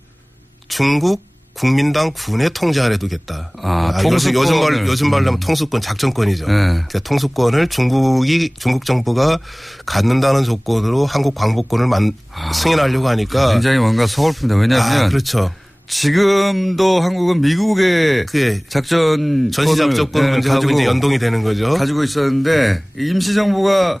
중국 국민당 군의 통제 아래 두겠다. 아, 아 요즘, 요즘 말 요즘 말로 하면 음. 통수권 작전권이죠. 네. 그러니까 통수권을 중국이 중국 정부가 갖는다는 조건으로 한국 광복군을 만, 아, 승인하려고 하니까 굉장히 뭔가 서글픕니다. 왜냐하면 아, 그렇죠. 지금도 한국은 미국의 작전 전시 작전권 문제하고 이제 연동이 되는 거죠. 가지고 있었는데 임시 정부가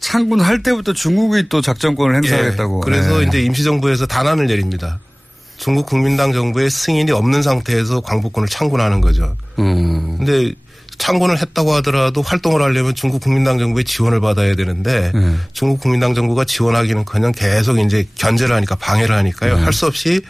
창군할 때부터 중국이 또 작전권을 행사하겠다고. 예, 그래서 네. 이제 임시정부에서 단안을 내립니다. 중국 국민당 정부의 승인이 없는 상태에서 광복군을 창군하는 거죠. 음. 근데 창군을 했다고 하더라도 활동을 하려면 중국 국민당 정부의 지원을 받아야 되는데 네. 중국 국민당 정부가 지원하기는커녕 계속 이제 견제를 하니까 방해를 하니까요. 네. 할수 없이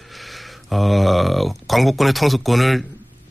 어 광복군의 통수권을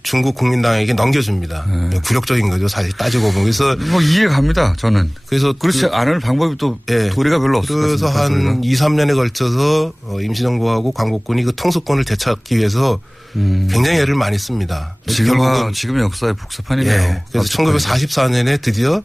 중국 국민당에게 넘겨줍니다. 굴욕적인 거죠. 사실 따지고 보면 그래서 뭐 이해 갑니다. 저는. 그래서 그렇지 그- 않을 방법이 또 예. 도리가 별로 것 그래서. 한 2, 3년에 걸쳐서 어, 임시정부하고 광복군이 그 통수권을 되찾기 위해서 굉장히 애를 많이 씁니다. 음. 지금 역사의 복사판이네요. 예. 그래서 1944년에 드디어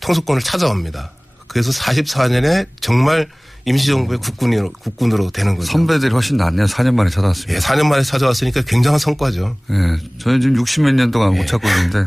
통수권을 찾아옵니다. 그래서 44년에 정말 임시정부의 국군으로, 국군으로 되는 거죠. 선배들이 훨씬 낫네요. 4년 만에 찾아왔습니다. 예, 4년 만에 찾아왔으니까 굉장한 성과죠. 예, 저는 지금 60 몇 년 동안 못 찾고 있는데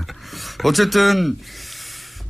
어쨌든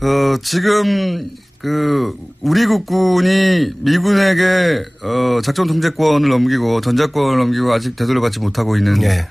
어 지금 그 우리 국군이 미군에게 어 작전 통제권을 넘기고 전자권을 넘기고 아직 되돌려받지 못하고 있는 예.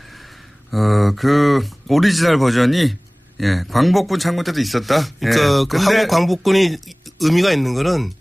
어그 오리지널 버전이 예 광복군 창군 때도 있었다. 그러니까 예. 그 한국 광복군이 의미가 있는 거는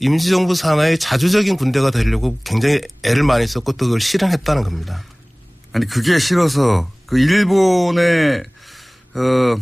임시정부 산하의 자주적인 군대가 되려고 굉장히 애를 많이 썼고 또 그걸 실현했다는 겁니다. 아니 그게 싫어서 그 일본의 어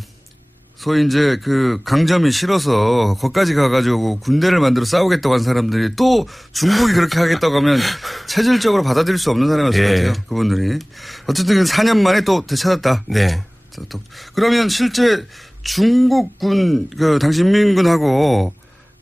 소위 이제 그 강점이 싫어서 거기까지 가가지고 군대를 만들어 싸우겠다고 한 사람들이 또 중국이 그렇게 하겠다고 하면 체질적으로 받아들일 수 없는 사람이었을 것 예. 같아요. 그분들이. 어쨌든 4년 만에 또 되찾았다. 네. 또- 그러면 실제 중국군 그 당시 인민군하고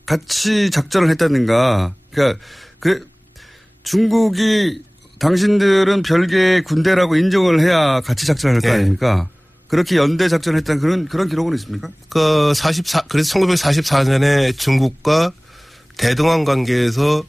같이 작전을 했다든가 그러니까 그 중국이 당신들은 별개의 군대라고 인정을 해야 같이 작전을 할거 예. 아닙니까? 그렇게 연대 작전을 했다는 그런 그런 기록은 있습니까? 그 44, 그래서 1944년에 중국과 대등한 관계에서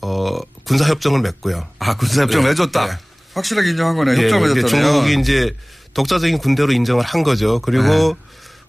어, 군사 협정을 맺고요. 아, 군사 협정을 네. 맺었다. 네. 확실하게 인정한 거네. 예, 협정을 이제 맺었다네요. 중국이 이제 독자적인 군대로 인정을 한 거죠. 그리고 네.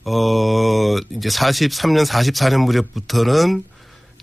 어 이제 43년 44년 무렵부터는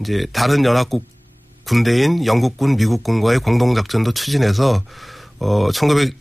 이제 다른 연합국 군대인 영국군, 미국군과의 공동 작전도 추진해서 어 1900,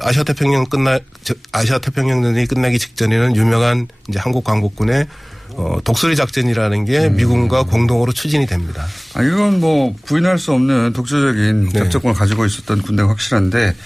아시아 태평양 끝나 저- 아시아 태평양전이 끝나기 직전에는 유명한 이제 한국 광복군의 어 독수리 작전이라는 게 음. 미군과 공동으로 추진이 됩니다. 아, 이건 뭐 부인할 수 없는 독자적인 네. 작전권을 가지고 있었던 군대가 확실한데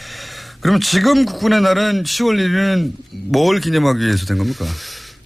그러면 지금 국군의 날은 10월 1일은 뭘 기념하기 위해서 된 겁니까?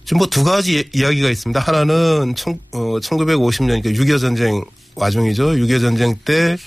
지금 뭐 두 가지 이- 이야기가 있습니다. 하나는 청, 어, 1950년, 그러니까 6.25 전쟁 와중이죠. 6.25 전쟁 때,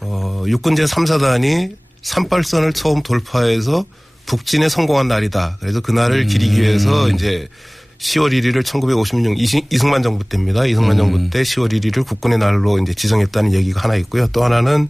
어, 육군제 3사단이 38선을 처음 돌파해서 북진에 성공한 날이다. 그래서 그날을 기리기 위해서 이제 10월 1일을 1956년 이시- 이승만 정부 때입니다. 이승만 정부 때 10월 1일을 국군의 날로 이제 지정했다는 얘기가 하나 있고요. 또 하나는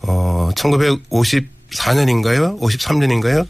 어 1954년인가요? 53년인가요?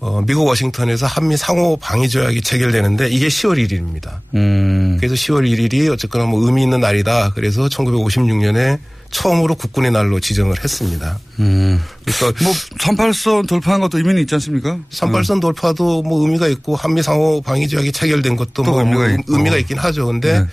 어 미국 워싱턴에서 한미 상호 방위 조약이 체결되는데 이게 10월 1일입니다. 음. 그래서 10월 1일이 어쨌거나 뭐 의미 있는 날이다. 그래서 1956년에 처음으로 국군의 날로 지정을 했습니다. 음. 그러니까 뭐 38선 돌파한 것도 의미는 있지 않습니까? 38선 돌파도 뭐 의미가 있고 한미 상호 방위 조약이 체결된 것도 또뭐 의미가 뭐 있고. 의미가 있긴 하죠. 근데 네.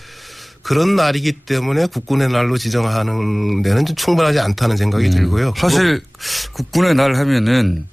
그런 날이기 때문에 국군의 날로 지정하는 데는 좀 충분하지 않다는 생각이 들고요. 음. 사실 국군의 날 하면은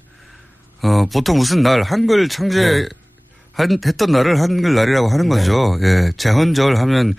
어, 보통 무슨 날 한글 창제 한, 했던 날을 한글 날이라고 하는 거죠. 예. 제헌절 하면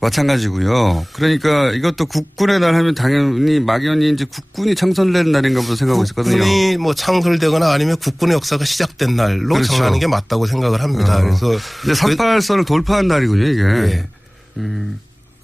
마찬가지고요. 그러니까 이것도 국군의 날 하면 당연히 막연히 이제 국군이 창설된 날인가 보다 생각하고 있었거든요. 국군이 뭐 창설되거나 아니면 국군의 역사가 시작된 날로 그렇죠. 정하는 게 맞다고 생각을 합니다. 어. 그래서 이제 38선을 돌파한 날이군요, 이게. 예.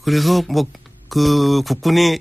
그래서 뭐 그 국군이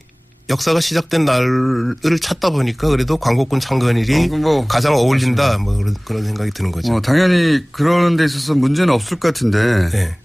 역사가 시작된 날을 찾다 보니까 그래도 광복군 창건일이 가장 어울린다 뭐 그런, 그런 생각이 드는 거죠. 어, 당연히 그런 데 있어서 문제는 없을 것 같은데. 네.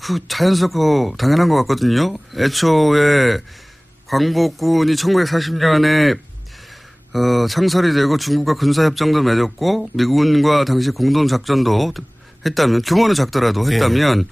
그 자연스럽고 당연한 것 같거든요. 애초에 광복군이 1940년에 어, 창설이 되고 중국과 군사협정도 맺었고 미군과 당시 공동작전도 했다면 규모는 작더라도 했다면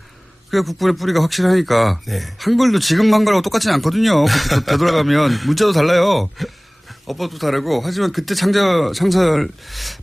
그게 국군의 뿌리가 확실하니까 한글도 지금 한글하고 똑같지는 않거든요. 되돌아가면 문자도 달라요. 어법도 다르고 하지만 그때 창절 창설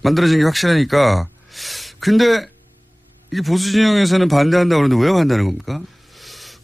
만들어진 게 확실하니까 근데 이 보수 진영에서는 반대한다고 그러는데 왜 반대하는 겁니까?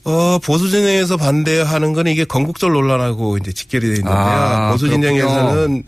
어, 보수 진영에서 반대하는 건 이게 건국절 논란하고 이제 직결이 되어 있는데요. 아, 보수 진영에서는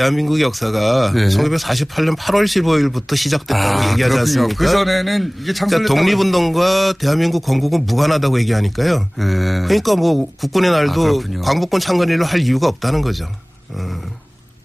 대한민국 역사가 네. 1948년 8월 15일부터 시작됐다고 아, 얘기하지 그렇군요. 않습니까? 그 전에는 이게 그러니까 창설됐다고- 독립운동과 대한민국 건국은 무관하다고 얘기하니까요. 그러니까 뭐 국군의 아, 날도 그렇군요. 광복군 창건일로 할 이유가 없다는 거죠. 어.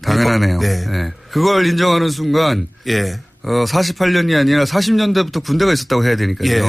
당연하네요. 네. 네. 그걸 인정하는 순간 예. 어, 48년이 아니라 40년대부터 군대가 있었다고 해야 되니까요. 예.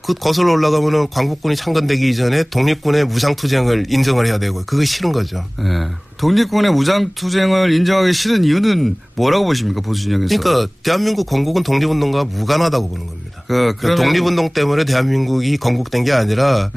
그 거슬러 올라가면은 광복군이 창건되기 이전에 독립군의 무장투쟁을 인정을 해야 되고 그게 싫은 거죠. 예. 독립군의 무장투쟁을 인정하기 싫은 이유는 뭐라고 보십니까 보수 진영에서? 그러니까 대한민국 건국은 독립운동과 무관하다고 보는 겁니다. 그, 그러니까 독립운동 때문에 대한민국이 건국된 게 아니라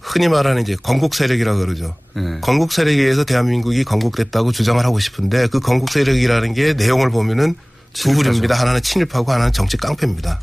흔히 말하는 이제 건국 세력이라 그러죠. 예. 건국 세력에 의해서 대한민국이 건국됐다고 주장을 하고 싶은데 그 건국 세력이라는 게 내용을 보면은 두 부류입니다. 하나는 친일파고 하나는 정치 깡패입니다.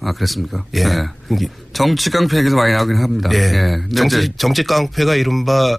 아 그렇습니까? 예. 예. 정치 깡패 얘기도 많이 나오긴 합니다. 예. 예. 정치, 정치 깡패가 이른바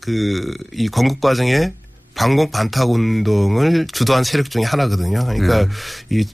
그 이 건국 과정에 반공 반탁 운동을 주도한 세력 중에 하나거든요. 그러니까 네. 이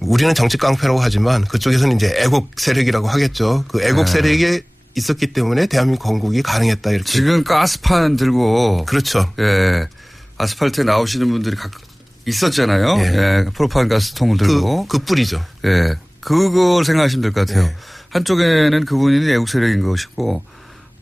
우리는 정치 깡패라고 하지만 그쪽에서는 이제 애국 세력이라고 하겠죠. 그 애국 네. 세력이 있었기 때문에 대한민국 건국이 가능했다 이렇게. 지금 가스판 들고 그렇죠. 예. 아스팔트에 나오시는 분들이 각 있었잖아요. 예. 프로판 가스통을 들고. 그, 그 뿌리죠. 예. 그걸 생각하시면 될 것 같아요. 한쪽에는 그분이 애국 세력인 것이고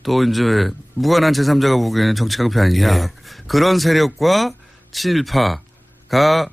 또 이제 무관한 제3자가 보기에는 정치 깡패 아니냐. 예. 그런 세력과 친일파가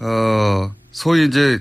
어 소위 이제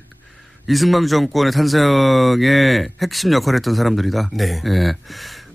이승만 정권의 탄생의 핵심 역할을 했던 사람들이다. 네. 예.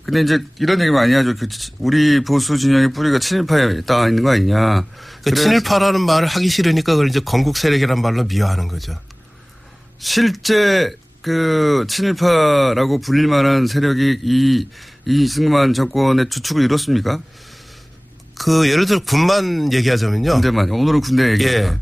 근데 이제 이런 얘기 많이 하죠. 그 치- 우리 보수 진영의 뿌리가 친일파에 딱 있는 거 아니냐. 그 그래서 친일파라는 말을 하기 싫으니까 그걸 이제 건국 세력이라는 말로 미화하는 거죠. 실제 그 친일파라고 불릴 만한 세력이 이 이승만 정권의 주축을 이뤘습니까? 그 예를 들어 군만 얘기하자면요. 군대만 오늘은 군대 얘기. 예.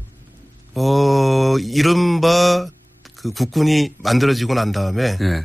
어 이른바 그 국군이 만들어지고 난 다음에 예.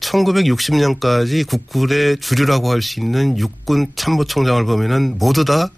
1960년까지 국군의 주류라고 할 수 있는 육군 참모총장을 보면은 모두 다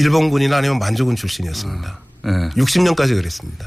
일본군이나 아니면 만주군 출신이었습니다. 예. 60년까지 그랬습니다.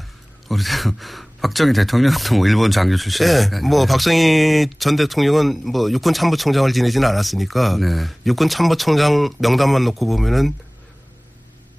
우리 박정희 대통령도 뭐 일본 장교 출신. 예, 뭐 박정희 전 대통령은 뭐 육군 참모총장을 지내지는 않았으니까 네. 육군 참모총장 명단만 놓고 보면은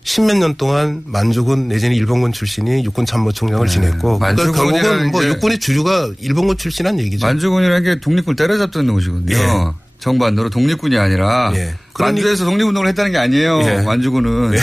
십몇 년 동안 만주군 내지는 일본군 출신이 육군 참모총장을 네. 지냈고 그러니까 결국은 뭐 게- 육군의 주류가 일본군 출신한 얘기죠. 만주군이라는 게 독립군을 때려잡던 곳이거든요. 예. 정반대로 독립군이 아니라 예. 만주에서 독립운동을 했다는 게 아니에요. 예. 만주군은.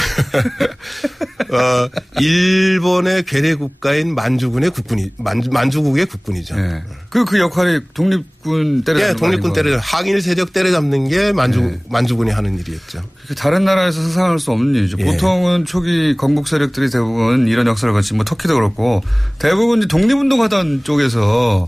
어, 일본의 괴뢰 국가인 만주군의 국군이 만주, 만주국의 국군이죠. 예. 그, 그 역할이 독립군 때려잡는 예, 독립군. 때려 항일 세력 때려잡는 게 만주 만주군이 하는 일이었죠. 그 다른 나라에서 상상할 수 없는 일이죠. 예. 보통은 초기 건국 세력들이 대부분 이런 역사를 거치 뭐 터키도 그렇고 대부분 독립운동하던 쪽에서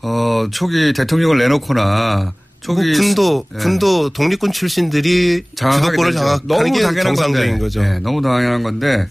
어 초기 대통령을 내놓거나 뭐 군도 예. 군도 독립군 출신들이 주도권을. 장악하는 너무 게 당연한 정상적인. 거죠. 예, 너무 당연한 건데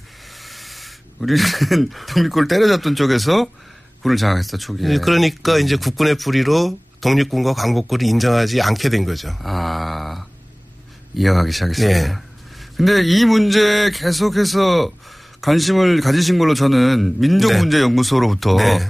우리는 독립군을 때려잡던 쪽에서 군을 장악했어 초기에. 예, 그러니까 이제 국군의 뿌리로 독립군과 광복군을 인정하지 않게 된 거죠. 아 이어가기 시작했습니다. 네. 근데 이 문제에 계속해서 관심을 가지신 걸로 저는 민족문제연구소로부터 네.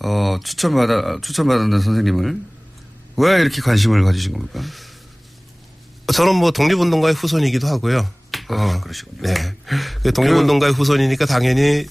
어, 추천받아 추천받았는 선생님을 왜 이렇게 관심을 가지신 겁니까? 저는 뭐 독립운동가의 후손이기도 하고요. 아, 그러시군요. 네. 그 독립운동가의 후손이니까 당연히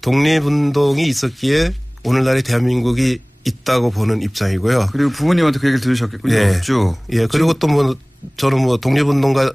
독립운동이 있었기에 오늘날의 대한민국이 있다고 보는 입장이고요. 그리고 부모님한테 그 얘기를 들으셨겠군요. 예. 쭉. 예. 그리고 또 뭐 저는 뭐 독립운동가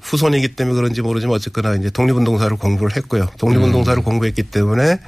후손이기 때문에 그런지 모르지만 어쨌거나 이제 독립운동사를 공부를 했고요. 음. 독립운동사를 공부했기 때문에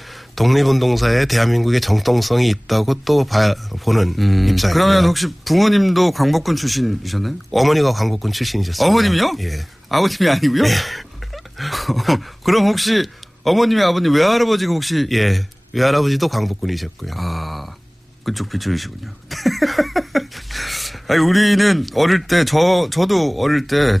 독립운동사에 대한민국의 정통성이 있다고 또 봐, 보는 입장입니다. 음. 그러면 혹시 부모님도 광복군 출신이셨나요? 어머니가 광복군 출신이셨습니다. 어머님이요? 예. 아버님이 아니고요? 그럼 혹시 어머님의 아버님 외할아버지가 혹시 예. 외할아버지도 광복군이셨고요. 아, 그쪽 빗줄이시군요. 아니, 우리는 어릴 때, 저, 저도 어릴 때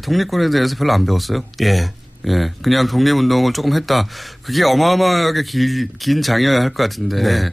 독립군에 대해서 별로 안 배웠어요. 예. 예. 그냥 독립운동을 조금 했다. 그게 어마어마하게 길, 긴 장이어야 할 것 같은데. 네.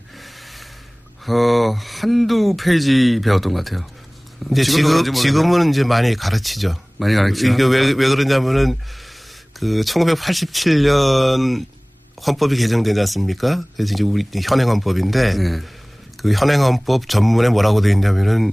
어, 한두 페이지 배웠던 것 같아요. 그런지 지금. 지금은 이제 많이 가르치죠. 많이 가르치죠. 이게 왜, 왜 그러냐면은 그 1987년 헌법이 개정되지 않습니까? 그래서 이제 우리 현행 헌법인데 네. 그 현행 헌법 전문에 뭐라고 되어 있냐면은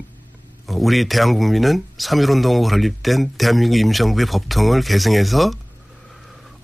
어, 우리 대한국민은 3.1운동으로 건립된 대한민국 임시정부의 법통을 계승해서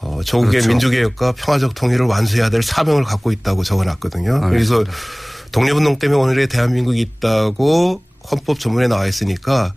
어, 조국의 그렇죠. 민주개혁과 평화적 통일을 완수해야 될 사명을 갖고 있다고 적어놨거든요. 그래서 독립운동 때문에 오늘의 대한민국이 있다고 헌법 전문에 나와 있으니까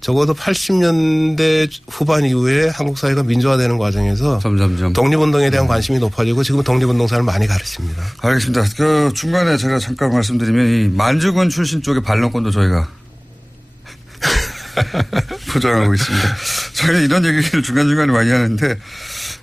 적어도 80년대 후반 이후에 한국 사회가 민주화되는 과정에서 점점점 독립운동에 대한 관심이 높아지고 지금 독립운동사를 많이 가르칩니다. 알겠습니다. 그 중간에 제가 잠깐 말씀드리면 이 만주군 출신 쪽의 반론권도 저희가 포장하고 있습니다. 저희는 이런 얘기를 중간중간에 많이 하는데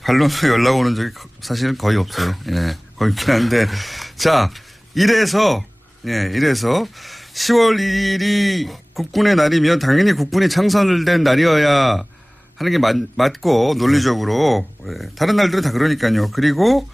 반론으로 연락 오는 적이 사실은 거의 없어요. 예. 거의 없긴 한데. 자, 이래서, 예, 이래서 10월 1일이 국군의 날이면 당연히 국군이 창설을 된 날이어야 하는 게 맞, 맞고 논리적으로 예. 다른 날들은 다 그러니까요. 그리고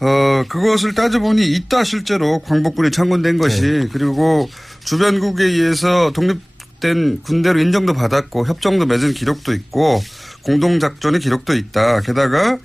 어 그것을 따져보니 있다 실제로 광복군이 창건된 것이 그리고 주변국에 의해서 독립된 군대로 인정도 받았고 협정도 맺은 기록도 있고 공동작전의 기록도 있다. 게다가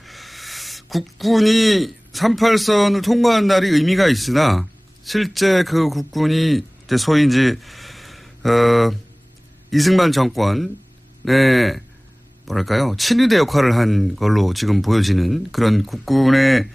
국군이 38선을 통과한 날이 의미가 있으나 실제 그 국군이 소위 이제 어 이승만 정권의 뭐랄까요? 친위대 역할을 한 걸로 지금 보여지는 그런 국군의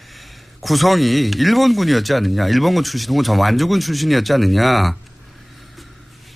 구성이 일본군이었지 않느냐. 일본군 출신 혹은 저 만주군 출신이었지 않느냐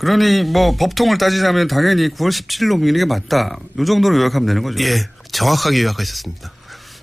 그러니 뭐 법통을 따지자면 당연히 9월 17일 옮기는 게 맞다 요 정도로 요약하면 되는 거죠 예, 정확하게 요약하셨습니다.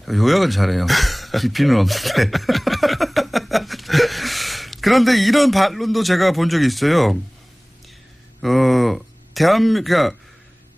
요약은 잘해요 깊이는 없는데 그런데 이런 반론도 제가 본 적이 있어요. 어, 대한, 그러니까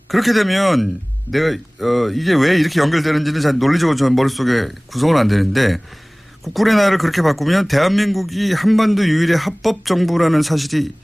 그렇게 되면 내가, 어, 이게 왜 이렇게 연결되는지는 잘 논리적으로 저 머릿속에 구성은 안 되는데 국군의 날을 그렇게 바꾸면 대한민국이 한반도 유일의 합법 정부라는 사실이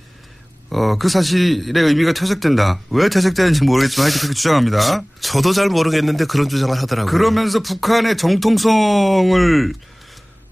어, 그 사실의 의미가 퇴색된다. 왜 퇴색되는지 모르겠지만 하여튼 그렇게 주장합니다. 저도 잘 모르겠는데 그런 주장을 하더라고요. 그러면서 북한의 정통성을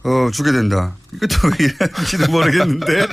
어, 주게 된다. 이것도 왜 이런지도 모르겠는데.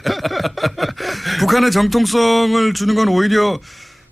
북한의 정통성을 주는 건 오히려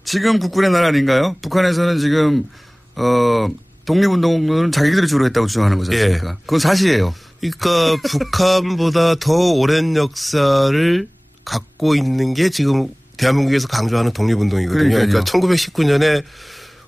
지금 국군의 날 아닌가요? 북한에서는 지금, 어, 독립운동은 자기들이 주로 했다고 주장하는 거지 않습니까? 그건 사실이에요. 그러니까 북한보다 더 오랜 역사를 갖고 있는 게 지금 대한민국에서 강조하는 독립운동이거든요. 그러니까요. 그러니까 1919년에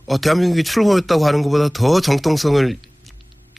어, 대한민국이 출범했다고 하는 것보다 더 정통성을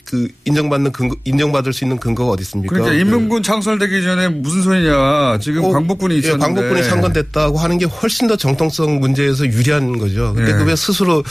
그 인정받는 근거, 인정받을 수 있는 근거가 어디 있습니까? 그러니까 인민군 창설되기 전에 무슨 소리냐. 지금 꼭, 광복군이 예, 있었는데. 광복군이 창건됐다고 하는 게 훨씬 더 정통성 문제에서 유리한 거죠. 근데 예. 그왜 스스로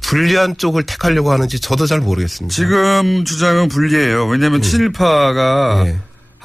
불리한 쪽을 택하려고 하는지 저도 잘 모르겠습니다. 지금 주장은 불리해요. 왜냐하면 친일파가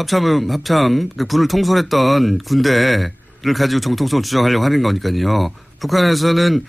합참 합참 그 군을 통솔했던 군대를 가지고 정통성을 주장하려고 하는 거니까요. 북한에서는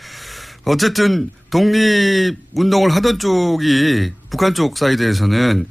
어쨌든 독립 운동을 하던 쪽이 북한 쪽 사이드에서는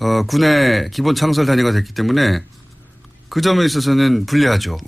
어, 군의 기본 창설 단위가 됐기 때문에 그 점에 있어서는 불리하죠.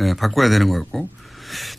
예, 바꿔야 되는 거였고.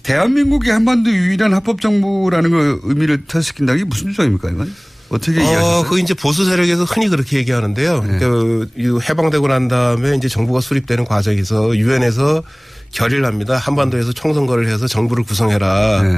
대한민국이 한반도 유일한 합법 정부라는 걸 의미를 퇴시킨다. 이게 무슨 주장입니까, 이건? 어떻게? 어, 그 이제 보수 세력에서 흔히 그렇게 얘기하는데요. 네. 그, 이 해방되고 난 다음에 이제 정부가 수립되는 과정에서 유엔에서 결의를 합니다. 한반도에서 총선거를 해서 정부를 구성해라. 네.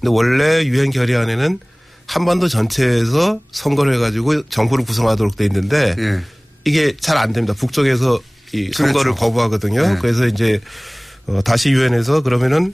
근데 원래 유엔 결의안에는 한반도 전체에서 선거를 해가지고 정부를 구성하도록 돼 있는데 예. 이게 잘 안 됩니다. 북쪽에서 이 선거를 그렇죠. 거부하거든요. 네. 그래서 이제 어, 다시 유엔에서 그러면은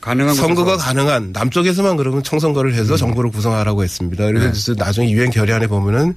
가능한 선거가. 가능한 남쪽에서만 그러면 총선거를 해서 정부를 구성하라고 했습니다. 그래서 네. 나중에 유엔 결의안에 보면은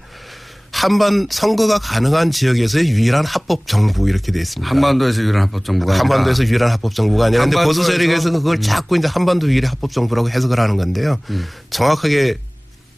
한반 선거가 가능한 지역에서의 유일한 합법 정부 이렇게 돼 있습니다. 한반도에서 유일한 합법 정부가 아니라. 한반도에서 유일한 합법 정부가 아니라 근데 보수 음. 세력에서는 그걸 자꾸 이제 한반도 유일의 합법 정부라고 해석을 하는 건데요. 정확하게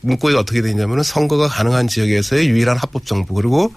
문구가 어떻게 되냐면은 선거가 가능한 지역에서의 유일한 합법 정부 그리고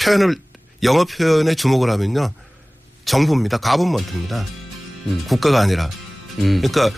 표현을 영어 표현에 주목을 하면요. 정부입니다. 가분먼트입니다. 음. 국가가 아니라. 그러니까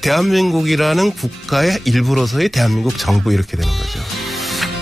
대한민국이라는 국가의 일부로서의 대한민국 정부 이렇게 되는 거죠.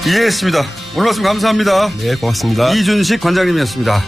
이해했습니다. 오늘 말씀 감사합니다. 네, 고맙습니다. 이준식 관장님이었습니다.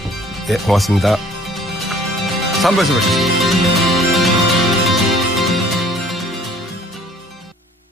네, 고맙습니다. 3부에서 뵙겠습니다.